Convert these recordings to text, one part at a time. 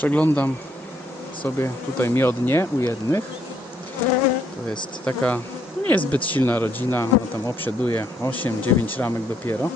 Przeglądam sobie tutaj miodnie u jednych. To jest taka niezbyt silna rodzina, ona tam obsiaduje 8-9 ramek dopiero.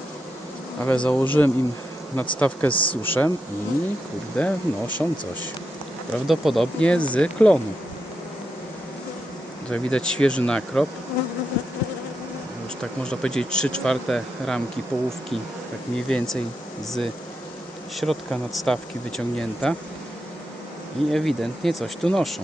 Ale założyłem im nadstawkę z suszem i kurde, noszą coś. Prawdopodobnie z klonu. Tutaj widać świeży nakrop. Już tak można powiedzieć 3 czwarte ramki, połówki, tak mniej więcej z środka nadstawki wyciągnięta. I ewidentnie coś tu noszą.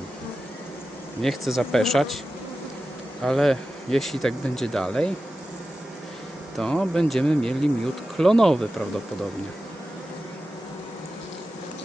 Nie chcę zapeszać, ale jeśli tak będzie dalej, to będziemy mieli miód klonowy prawdopodobnie.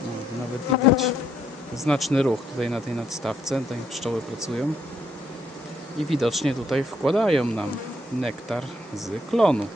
No, nawet widać znaczny ruch tutaj na tej nadstawce. Tutaj pszczoły pracują i widocznie tutaj wkładają nam nektar z klonu.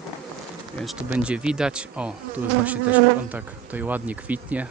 Więc tu będzie widać, o tu właśnie też on tak tutaj ładnie kwitnie,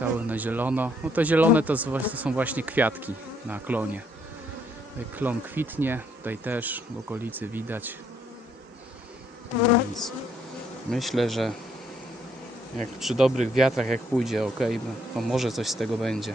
cały na zielono. No te zielone to to są właśnie kwiatki na klonie. Tutaj klon kwitnie, tutaj też w okolicy widać. Więc myślę, że jak przy dobrych wiatrach jak pójdzie ok, to może coś z tego będzie.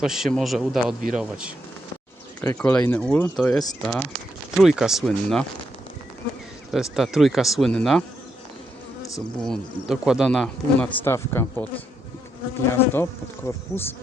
Coś się może uda odwirować. Okej, Kolejny ul to jest ta trójka słynna. To jest ta trójka słynna, co było dokładana półnadstawka pod gniazdo, pod korpus.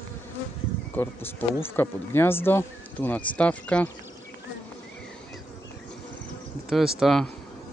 Korpus połówka pod gniazdo, tu nadstawka. I to jest ta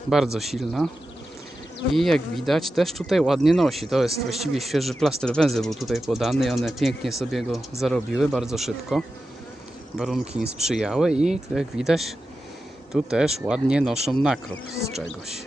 bardzo silna. I jak widać też tutaj ładnie nosi. To jest właściwie świeży plaster węzy był tutaj podany i one pięknie sobie go zarobiły bardzo szybko. Warunki im sprzyjały i jak widać tu też ładnie noszą nakrop z czegoś.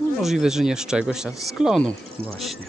Możliwe, że nie z czegoś, a z klonu właśnie.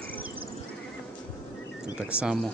Tak samo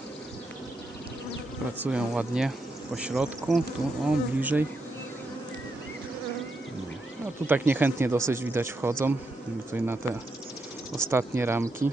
pracują ładnie po środku, tu o bliżej. No tu tak niechętnie dosyć widać wchodzą tutaj na te ostatnie ramki.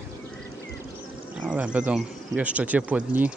Ale będą jeszcze ciepłe dni.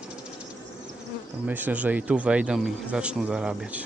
To myślę, że i tu wejdą i zaczną zarabiać.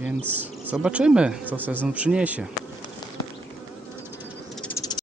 Więc zobaczymy, co sezon przyniesie.